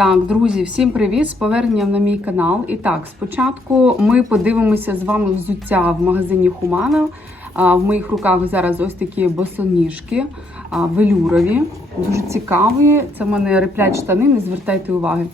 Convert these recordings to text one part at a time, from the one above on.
Так, друзі, всім привіт! З поверненням на мій канал. І так, спочатку ми подивимося з вами взуття в магазині Хумана. В моїх руках зараз ось такі босоніжки велюрові, дуже цікаві. Це в мене реплять штани, не звертайте уваги.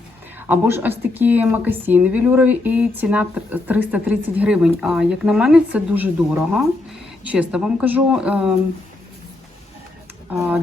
Або ж ось такі макасіни велюрові, і ціна 330 гривень. А як на мене, це дуже дорого. Чесно вам кажу. Ем,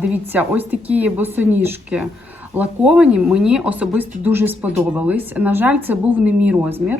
Дивіться, ось такі босоніжки лаковані. Мені особисто дуже сподобались. На жаль, це був не мій розмір.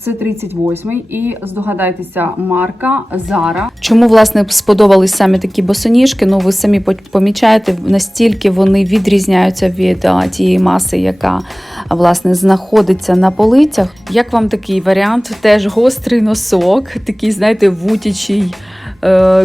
Це 38-й. І здогадайтеся, марка Zara. Чому власне сподобались саме такі босоніжки? Ну ви самі помічаєте, настільки вони відрізняються від а, тієї маси, яка власне знаходиться на полицях. Як вам такий варіант? Теж гострий носок, такий, знаєте, вутячий е,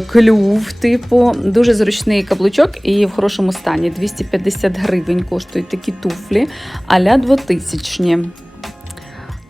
клюв, типу, дуже зручний каблучок і в хорошому стані. 250 гривень коштують такі туфлі, аля 2000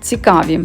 Цікаві.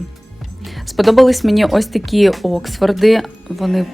Сподобались мені ось такі Оксфорди. Вони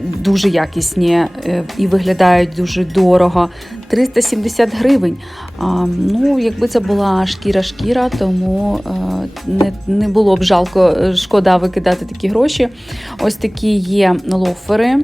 дуже якісні е, і виглядають дуже дорого. 370 гривень. Ну, якби це була шкіра-шкіра, тому е, не, не було б жалко, е, шкода викидати такі гроші. Ось такі є лофери,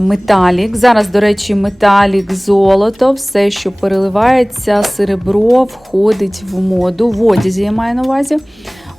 металік. Зараз, до речі, металік, золото, все, що переливається, серебро входить в моду. В одязі я маю на увазі.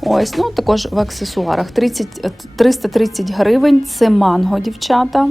Ось, ну також в аксесуарах 30, 330 гривень. Це манго, дівчата.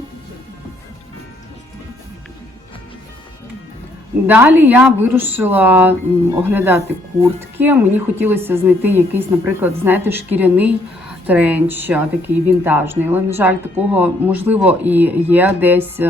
Далі я вирушила оглядати куртки. Мені хотілося знайти якийсь, наприклад, знаєте, шкіряний тренч, такий вінтажний. Але, на жаль, такого можливо і є десь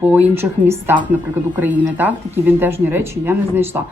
по інших містах, наприклад, України. Так, такі вінтажні речі я не знайшла.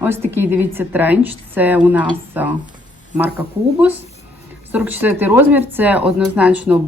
Ось такий, дивіться, тренч. Це у нас марка Кубус. 44 розмір, це однозначно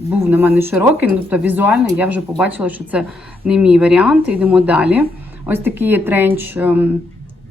був на мене широкий, ну тобто візуально я вже побачила, що це не мій варіант. Йдемо далі. Ось такий є тренч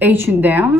H&M.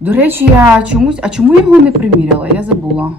До речі, я чомусь. А чому я його не приміряла? Я забула.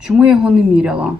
Чому я його не міряла?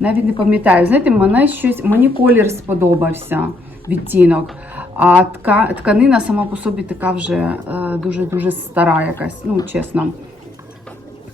Навіть не пам'ятаю. Знаєте, мене щось, мені колір сподобався, відтінок. А тка, тканина сама по собі така вже е, дуже-дуже стара якась, ну чесно.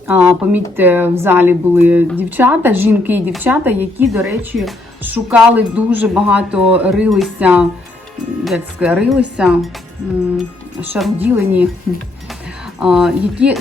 А, помітьте, в залі були дівчата, жінки і дівчата, які, до речі, шукали дуже багато рилися, як сказати, рилися, шаруділені, які,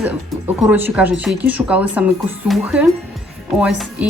коротше кажучи, які шукали саме косухи. Ось, і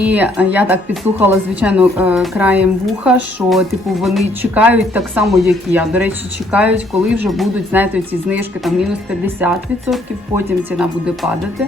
я так підслухала, звичайно, е, краєм вуха, що типу вони чекають так само, як і я. До речі, чекають, коли вже будуть, знаєте, ці знижки там мінус 50%, потім ціна буде падати.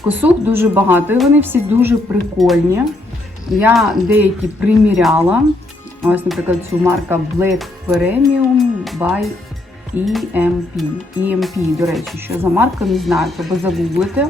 Косух дуже багато, і вони всі дуже прикольні. Я деякі приміряла. Ось, наприклад, цю марка Black Premium by EMP. EMP, до речі, що за марка, не знаю, треба загуглити.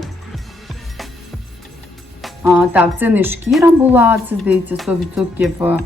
А, так, це не шкіра була, це здається 100%. е,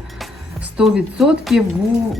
100%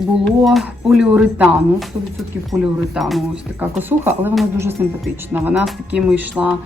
було поліуретану. 100% поліуретану. Ось така косуха, але вона дуже симпатична. Вона з такими йшла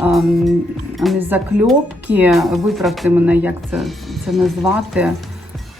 ем, не закльопки. Виправте мене, як це, це назвати.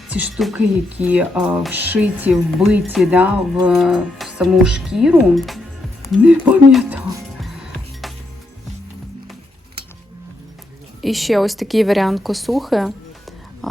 Ці штуки, які е, вшиті, вбиті да, в, в саму шкіру. Не пам'ятаю. І ще ось такий варіант косухи.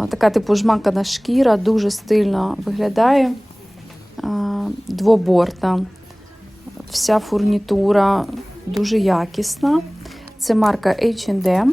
Така типу жмакана шкіра, дуже стильно виглядає. Двоборта. Вся фурнітура дуже якісна. Це марка H&M.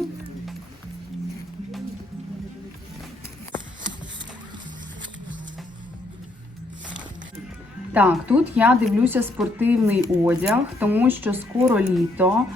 Так, тут я дивлюся спортивний одяг, тому що скоро літо.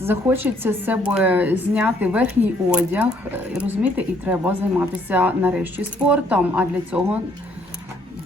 Захочеться з себе зняти верхній одяг, е, розумієте, і треба займатися нарешті спортом. А для цього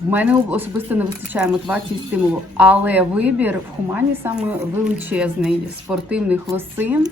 в мене особисто не вистачає мотивації і стимулу. Але вибір в хумані саме величезний спортивних лосин,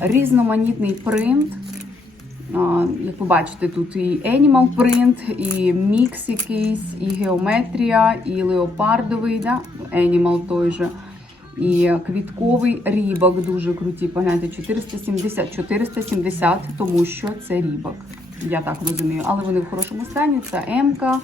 різноманітний принт. Як ви бачите, тут і Animal Print, і мікс якийсь, і геометрія, і леопардовий, да? Animal той же. І квітковий рібок дуже круті. Погляньте, 470, 470, тому що це рібок. Я так розумію. Але вони в хорошому стані. Це М-ка,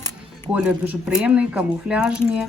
колір дуже приємний, камуфляжні.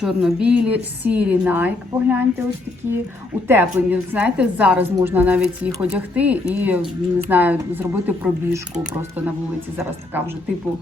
чорно-білі, сірі Nike, погляньте, ось такі утеплені. Знаєте, зараз можна навіть їх одягти і не знаю, зробити пробіжку просто на вулиці. Зараз така вже типу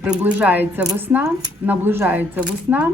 приближається весна, наближається весна.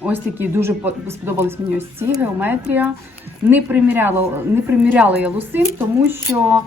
Ось такі дуже по- сподобались мені ось ці геометрія. Не приміряла, не приміряла я лусин, тому що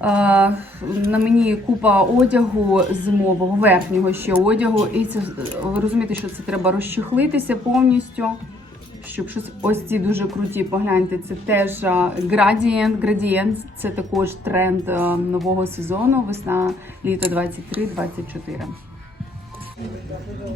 е, на мені купа одягу зимового, верхнього ще одягу. І це ви розумієте, що це треба розчехлитися повністю. Щоб щось ось ці дуже круті, погляньте, це теж градієнт. Градієнт це також тренд е, нового сезону, весна, літо 23-24.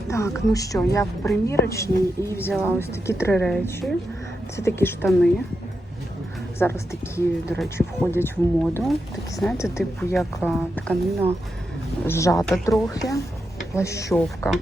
Так, ну що, я в примірочній і взяла ось такі три речі. Це такі штани. Зараз такі, до речі, входять в моду. Такі, знаєте, типу як тканина зжата трохи, плащовка.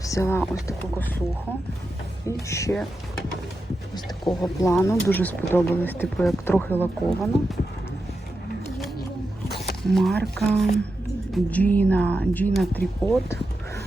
Взяла ось таку косуху і ще ось такого плану. Дуже сподобалось, типу, як трохи лаковано. Марка Джіна, Джіна Тріпот.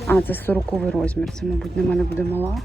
А, це 40 розмір. Це, мабуть, на мене буде мала.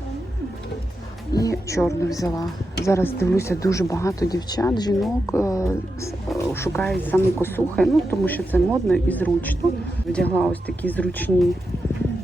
І чорну взяла. Зараз дивлюся дуже багато дівчат, жінок е, е, шукають саме косухи, ну тому що це модно і зручно. Вдягла ось такі зручні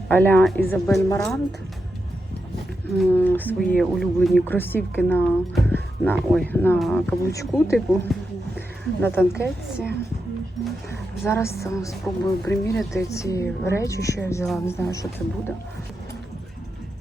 аля Ізабель Марант. Свої улюблені кросівки на, на, ой, на каблучку, типу, на танкетці. Зараз спробую приміряти ці речі, що я взяла. Не знаю, що це буде.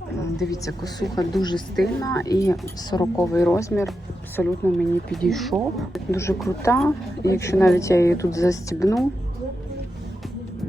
Е, Дивіться, косуха дуже стильна і 40 розмір абсолютно мені підійшов. Дуже крута. І якщо навіть я її тут застібну,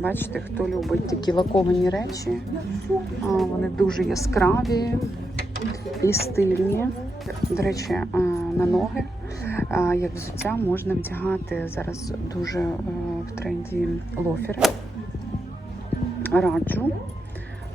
бачите, хто любить такі лаковані речі, вони дуже яскраві і стильні. До речі, е, на ноги, е, як взуття, можна вдягати зараз дуже в тренді лофери. Раджу.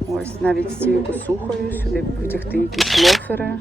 Ось навіть з цією косухою сюди вдягти якісь лофери.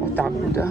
Отак буде.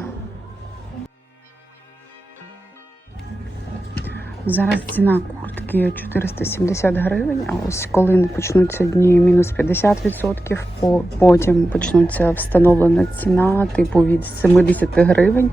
Зараз ціна куртки 470 гривень, а ось коли почнуться дні мінус 50%, потім почнуться встановлена ціна, типу від 70 гривень,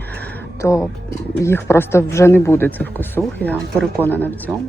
то їх просто вже не буде цих косух, я переконана в цьому.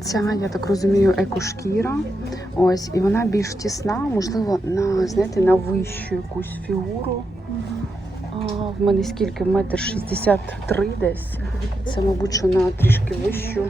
Ця, я так розумію, екошкіра. Ось, і вона більш тісна, можливо, на знаєте, на вищу якусь фігуру. А, в мене скільки? Метр шістдесят три десь. Це, мабуть, що на трішки вищу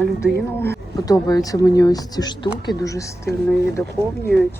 людину. Подобаються мені ось ці штуки, дуже стильно її доповнюють.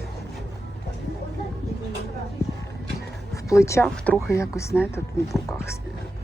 В плечах трохи якось, знаєте, в руках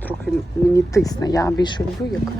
трохи мені тисне. Я більше люблю, як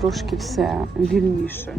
трошки все вільніше.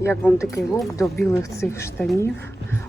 Як вам такий лук до білих цих штанів?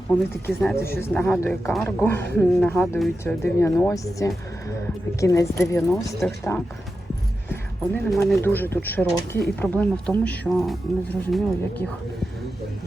Вони такі, знаєте, щось нагадує карго, нагадують 90-ті, кінець 90-х, так. Вони на мене дуже тут широкі, і проблема в тому, що не зрозуміло, як їх,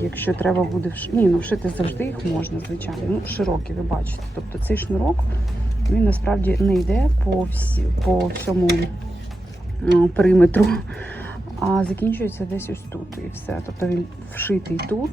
якщо треба буде вш... Ні, ну вшити завжди їх можна, звичайно. Ну, широкі, ви бачите. Тобто цей шнурок він насправді не йде по, всі... по всьому ну, периметру, а закінчується десь ось тут і все. Тобто він вшитий тут,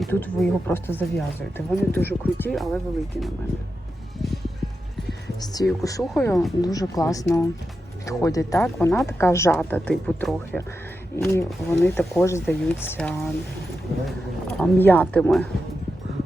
і тут ви його просто зав'язуєте. Вони дуже круті, але великі на мене. З цією косухою дуже класно підходять. Так, вона така жата, типу, трохи. І вони також здаються а, м'ятими.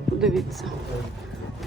Дивіться.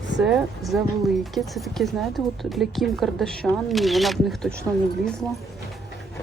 Це завеликі. Це такі, знаєте, от для Кім Кардашян. Вона в них точно не влізла.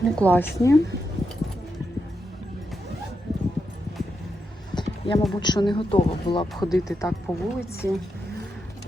Ну, класні. Я, мабуть, що не готова була б ходити так по вулиці.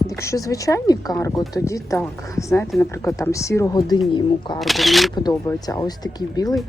Якщо звичайні карго, тоді так. Знаєте, наприклад, там сірого деніму карго, мені подобається. А ось такий білий,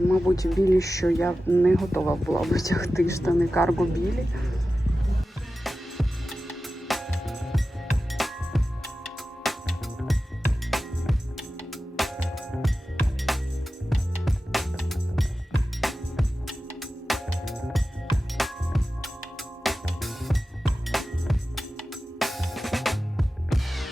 мабуть, білі, що я не готова була б одягти штани карго білі.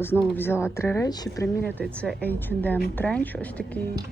Знову взяла три речі. Приміряти це H&M Trench, ось такий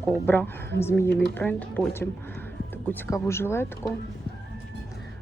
кобра, зміїний принт. Потім таку цікаву жилетку.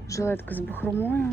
Жилетка з бахромою.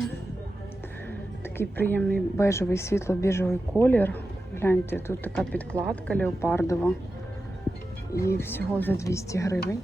Такий приємний бежевий, світло-біжевий колір. Гляньте, тут така підкладка леопардова. І всього за 200 гривень.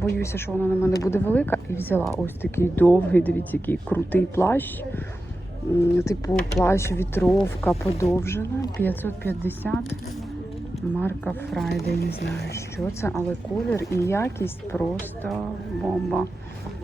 Боюся, що вона на мене буде велика. І взяла ось такий довгий, дивіться, який крутий плащ. Типу плащ вітровка подовжена. 550. Марка Friday, не знаю, що це, але колір і якість просто бомба.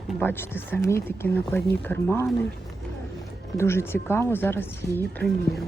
Бачите, самі такі накладні кармани. Дуже цікаво, зараз її примірю.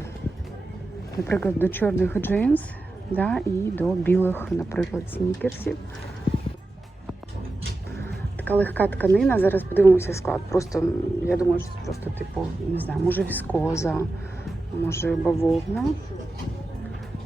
Наприклад, до чорних джинс да, і до білих, наприклад, снікерсів. Така легка тканина. Зараз подивимося склад. Просто я думаю, що це просто, типу, не знаю, може віскоза, може бавовна.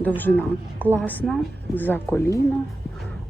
Довжина класна, за коліно,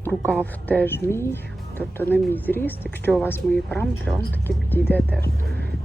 рукав теж мій, тобто на мій зріст. Якщо у вас мої параметри, вам таки підійде теж.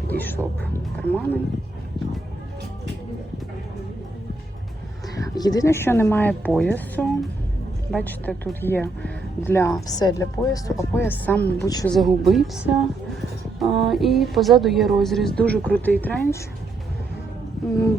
Підійшло б кармани. Єдине, що немає поясу. Бачите, тут є для все для поясу, а пояс сам, мабуть, що загубився. І позаду є розріз, дуже крутий тренч.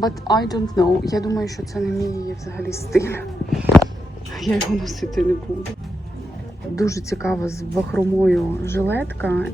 But I don't know. Я думаю, що це не мій взагалі стиль. Я його носити не буду. Дуже цікава з бахромою жилетка.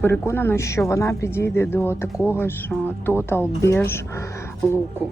Переконана, що вона підійде до такого ж Total Beige луку.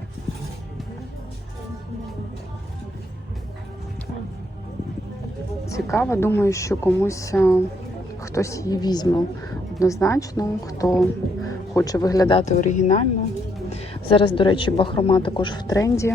Цікаво, думаю, що комусь хтось її візьме однозначно, хто хоче виглядати оригінально. Зараз, до речі, бахрома також в тренді.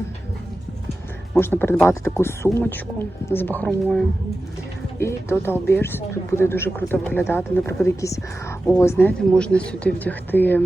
Можна придбати таку сумочку з бахромою. І Total Bears тут буде дуже круто виглядати. Наприклад, якісь, о, знаєте, можна сюди вдягти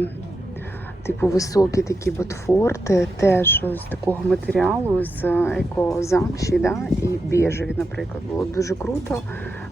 типу високі такі ботфорти, теж з такого матеріалу, з екозамші, да? і біжеві, наприклад. Було дуже круто.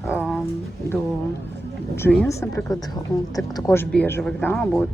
А, до джинс, наприклад, так, також біжевих, да? або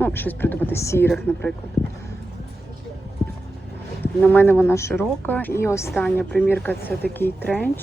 ну, щось придумати сірих, наприклад. На мене вона широка. І остання примірка це такий тренч.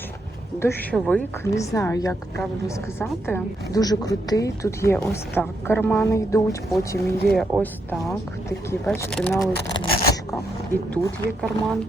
Дощовик, не знаю, як правильно сказати. Дуже крутий. Тут є ось так кармани йдуть, потім є ось так. Такі, бачите, на листочках. І тут є карман.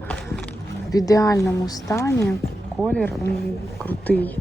В ідеальному стані колір м, крутий.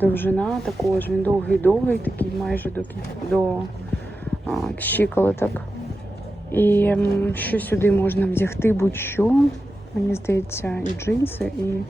Довжина також, він довгий-довгий, такий майже до, до а, щиколоток. І що сюди можна вдягти будь-що. Мені здається, і джинси, і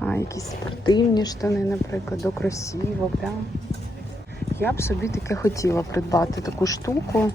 а, якісь спортивні штани, наприклад, до кросівок. Да? Я б собі таке хотіла придбати таку штуку,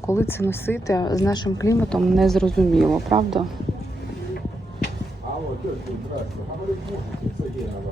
коли це носити з нашим кліматом не зрозуміло, правда?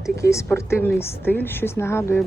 Такий спортивний стиль, щось нагадує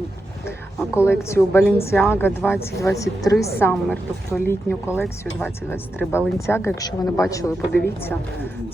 колекцію Balenciaga 2023 Summer, тобто літню колекцію 2023 Balenciaga. Якщо ви не бачили, подивіться.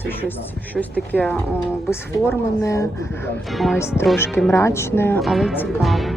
Це щось, щось таке о, безформене, ось трошки мрачне, але цікаве.